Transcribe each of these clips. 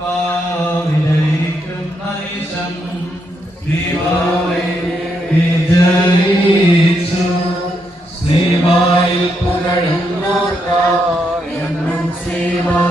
പാവിലയിക്കുന്ന നിശം ശ്രീവാവേ വിജയിച്ചു. പുകഴുന്നോർക്കായെന്നും രക്ഷിച്ചിടും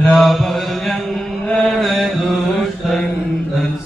രാപകൽ ഞങ്ങളെ ദുഷ്ടൻ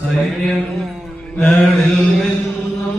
സൈന്യങ്ങളിൽ നിന്നും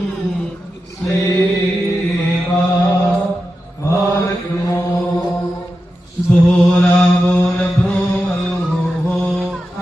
ബ്രോഹോ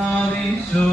ആവിശോ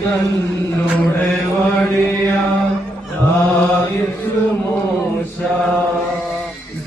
തന്നോടെ വഴിയാ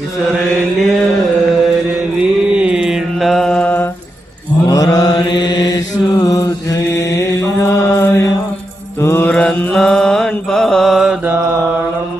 ഇസ്രയേല്യരെ വീണ്ട മൊറാനേശു തുറന്നാൻ പാതാളം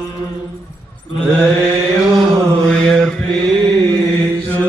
ഉയർപ്പിച്ചു.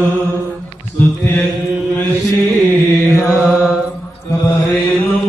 സ്തുത്യൻ മെശീഹ കബറിനും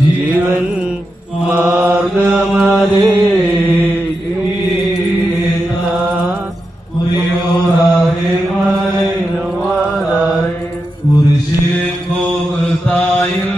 ജീവൻ മാർഗമരേ കുരിശിൽ കോകത്തായിൽ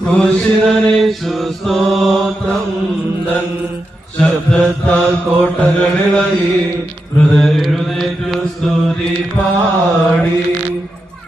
ക്രൂശിതനേശു സ്തോത്രം തൻ ശബ്ദത്താൽ കോട്ടകളിളകി ഹൃദയെഴുന്നേറ്റു സ്തുതി പാടി.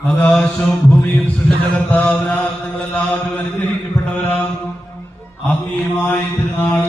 ആകാശവും ഭൂമിയും സൃഷ്ടിച്ചകർത്താവിനാൽ നിങ്ങളെല്ലാവരും അനുഗ്രഹിക്കപ്പെട്ടവരാകും. ആത്മീയമായി തിരുനാൾ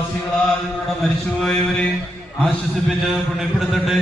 വിശ്വാസികളായ നിങ്ങളുടെ മരിച്ചുപോയവരെ ആശ്വസിപ്പിച്ച് പുണ്യപ്പെടുത്തട്ടെ.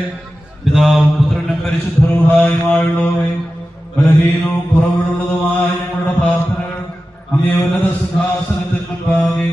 പിതാവും പുത്രനും പരിശുദ്ധരുഹായുമായുള്ളവേ ബലഹീനവും കുറവുള്ളതുമായ ഞങ്ങളുടെ പ്രാർത്ഥനകൾ അങ്ങേ ഉന്നത സിംഹാസനത്തിൽ മുൻപാകെ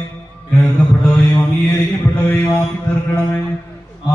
കേൾക്കപ്പെട്ടവയും അംഗീകരിക്കപ്പെട്ടവയും ആക്കി തീർക്കണമേ.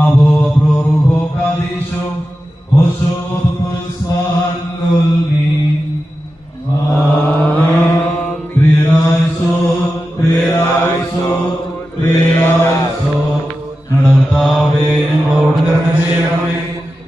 ആഭോ അപ്രോ റൂഹോ കാദീശോ ക്രിയായിസോ ക്രിയായിസോ നടത്താവേ ഞങ്ങളോട് കരുണ ചെയ്യണമേ.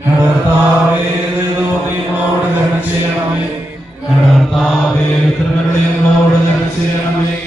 നടത്താവേ ഞങ്ങളോട് കരുണ ചെയ്യണമേ. നടത്താവേ ഉത്തരങ്ങളെ ഞങ്ങളോട് കരുണ ചെയ്യണമേ.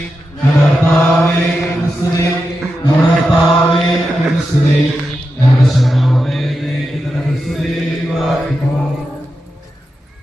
നടത്താവേ നടത്താവേ ഞങ്ങളുടെ